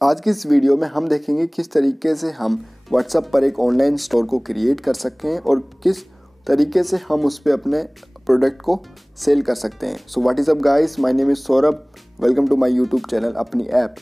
आज की इस वीडियो में हम देखेंगे किस तरीके से हम व्हाट्सएप पर एक ऑनलाइन स्टोर को क्रिएट कर सकते हैं और किस तरीके से हम उस पर अपने प्रोडक्ट को सेल कर सकते हैं। So what is up guys my name is Saurabh welcome to my YouTube channel अपनी ऐप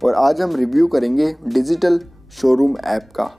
और आज हम रिव्यू करेंगे डिजिटल शोरूम ऐप का।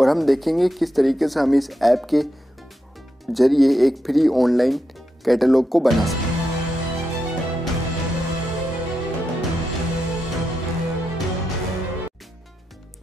और हम देखेंगे किस तरीके से हम इस ऐप के ज़रिए एक फ्री ऑनलाइन कैटलॉग को बना सकते हैं।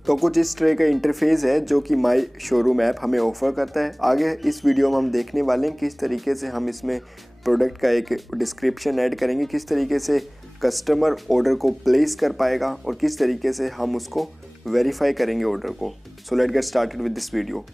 तो कुछ इस तरह का इंटरफेस है जो कि माई शोरूम ऐप हमें ऑफ़र करता है। आगे इस वीडियो में हम देखने वाले हैं किस तरीके से हम इसमें प्रोडक्ट का एक डिस्क्रिप्शन ऐड करेंगे, किस तरीके से कस्टमर ऑर्डर को प्लेस कर पाएगा और किस तरीके से हम उसको वेरीफाई करेंगे ऑर्डर को। So let get started with this video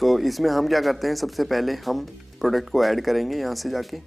so इसमें हम क्या करते हैं? सबसे पहले हम प्रोडक्ट को ऐड करेंगे यहाँ से जाके।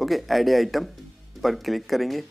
ओके ऐड ए आइटम पर क्लिक करेंगे।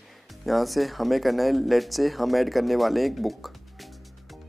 यहाँ से हमें करना है लेट से हम ऐड करने वाले हैं एक book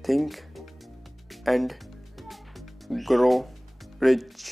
think and grow rich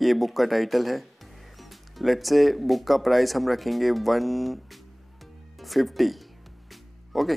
ये बुक का टाइटल है। लेट से बुक का प्राइस हम रखेंगे वन फिफ्टी ओके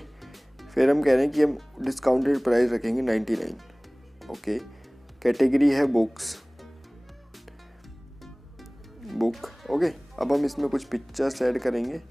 फिर हम कह रहे हैं कि हम डिस्काउंटेड प्राइस रखेंगे नाइन्टी नाइन ओके कैटेगरी है बुक्स बुक ओके अब हम इसमें कुछ पिक्चर्स ऐड करेंगे।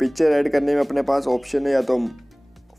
पिक्चर ऐड करने में अपने पास ऑप्शन है या तो हम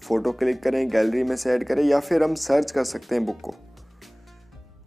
फ़ोटो क्लिक करें गैलरी में से ऐड करें या फिर हम सर्च कर सकते हैं बुक को।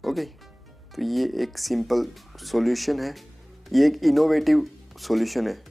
ओके? तो ये एक सिंपल सॉल्यूशन है। ये एक इनोवेटिव सॉल्यूशन है।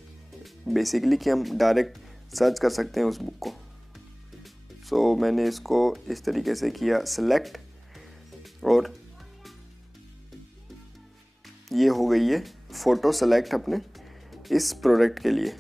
बेसिकली कि हम डायरेक्ट सर्च कर सकते हैं उस बुक को। सो so, मैंने इसको इस तरीके से किया सेलेक्ट और ये हो गई है फ़ोटो सेलेक्ट अपने इस प्रोडक्ट के लिए।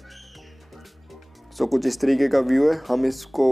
सो कुछ इस तरीके का व्यू है। हम इसको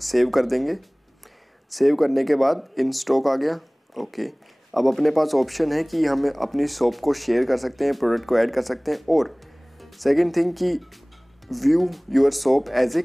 सेव कर देंगे। सेव करने के बाद इन स्टॉक आ गया। ओके अब अपने पास ऑप्शन है कि हम अपनी शॉप को शेयर कर सकते हैं प्रोडक्ट को ऐड कर सकते हैं और सेकंड थिंग कि view your shop as a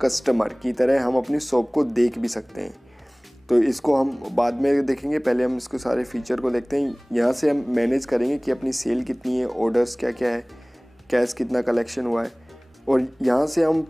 customer की तरह हम अपनी शॉप को देख भी सकते हैं। तो इसको हम बाद में देखेंगे। पहले हम इसको सारे फीचर को देखते हैं। यहाँ से हम मैनेज करेंगे कि अपनी सेल कितनी है ऑर्डर्स क्या क्या है कैश कितना कलेक्शन हुआ है। और यहाँ से हम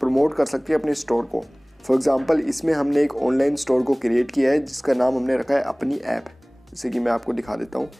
प्रमोट कर सकते हैं अपने स्टोर को। फॉर एग्ज़ाम्पल इसमें हमने एक ऑनलाइन स्टोर को क्रिएट किया है, जिसका नाम हमने रखा है अपनी ऐप जैसे कि मैं आपको दिखा देता हूँ।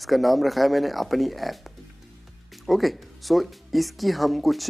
इसका नाम रखा है मैंने अपनी ऐप ओके सो इसकी हम कुछ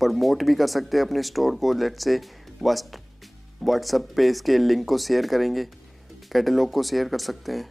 प्रमोट भी कर सकते हैं अपने स्टोर को। लेट से व्हाट्सएप पे इसके लिंक को शेयर करेंगे। कैटलॉग को शेयर कर सकते हैं।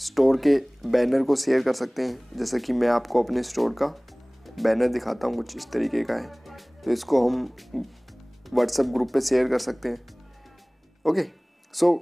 स्टोर के बैनर को शेयर कर सकते हैं। जैसे कि मैं आपको अपने स्टोर का बैनर दिखाता हूँ कुछ इस तरीके का है। तो इसको हम व्हाट्सएप ग्रुप पे शेयर कर सकते हैं। ओके सो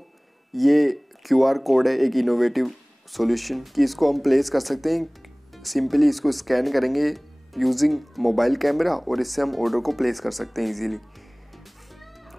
ये क्यू आर कोड है एक इनोवेटिव सॉल्यूशन कि इसको हम प्लेस कर सकते हैं। सिंपली इसको स्कैन करेंगे यूजिंग मोबाइल कैमरा और इससे हम ऑर्डर को प्लेस कर सकते हैं इजीली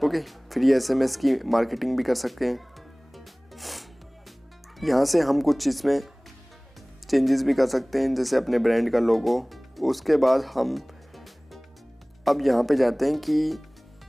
ओके फ्री एसएमएस की मार्केटिंग भी कर सकते हैं। यहाँ से हम कुछ इसमें चेंजेस भी कर सकते हैं, जैसे अपने ब्रांड का लोगो उसके बाद हम अब यहाँ पे जाते हैं कि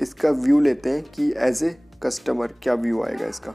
इसका व्यू लेते हैं कि एज ए कस्टमर क्या व्यू आएगा इसका।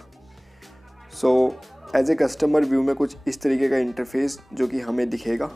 So as a customer view में कुछ इस तरीके का इंटरफेस जो कि हमें दिखेगा,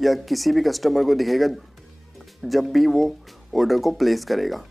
या किसी भी कस्टमर को दिखेगा जब भी वो ऑर्डर को प्लेस करेगा।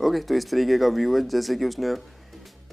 ओके तो इस तरीके का व्यू है, जैसे कि उसने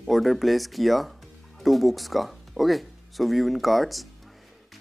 ऑर्डर प्लेस किया टू बुक्स का। Okay so view in cards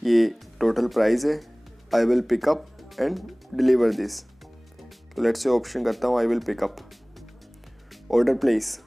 ये टोटल प्राइस है. I will pickup and deliver this तो लेट से ऑप्शन करता हूँ I will pickup order place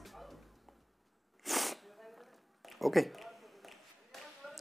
okay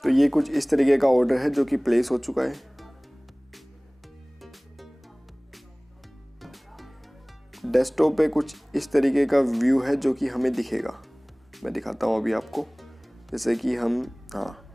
तो ये कुछ इस तरीके का ऑर्डर है जो कि प्लेस हो चुका है. डेस्कटॉप पे कुछ इस तरीके का व्यू है जो कि हमें दिखेगा. मैं दिखाता हूँ अभी आपको. जैसे कि हम हाँ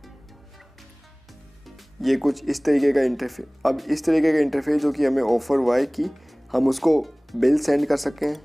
ये कुछ इस तरीके का इंटरफेस अब इस तरीके का इंटरफेस जो कि हमें ऑफ़र हुआ है कि हम उसको बिल सेंड कर सकें।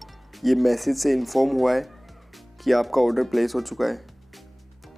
ये मैसेज से इन्फॉर्म हुआ है कि आपका ऑर्डर प्लेस हो चुका है।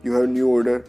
You have new order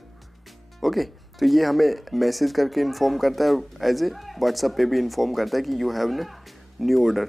okay तो ये हमें मैसेज करके इन्फॉर्म करता है एज ए व्हाट्सएप पे भी इन्फॉर्म करता है कि you have new order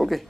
okay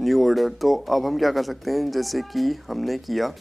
new order तो अब हम क्या कर सकते हैं? जैसे कि हमने किया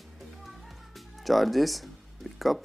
चार्जेस पिकअप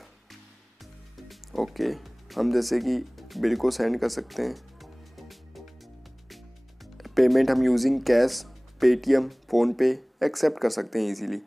ओके हम जैसे कि बिल को सेंड कर सकते हैं। पेमेंट हम using cash Paytm PhonePe accept कर सकते हैं इजीली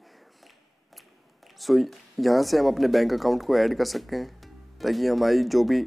सो यहाँ से हम अपने बैंक अकाउंट को ऐड कर सकते हैं ताकि हमारी जो भी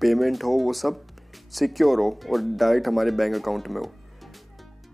पेमेंट हो वो सब सिक्योर हो और डायरेक्ट हमारे बैंक अकाउंट में हो।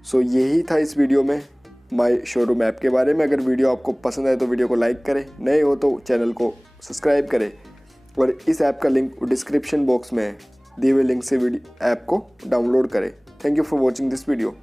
सो so, यही था इस वीडियो में। माई शोरूम ऐप के बारे में। अगर वीडियो आपको पसंद आए तो वीडियो को लाइक करें। नए हो तो चैनल को सब्सक्राइब करें। और इस ऐप का लिंक डिस्क्रिप्शन बॉक्स में है। दिए हुए लिंक से ऐप को डाउनलोड करें। Thank you for watching this video.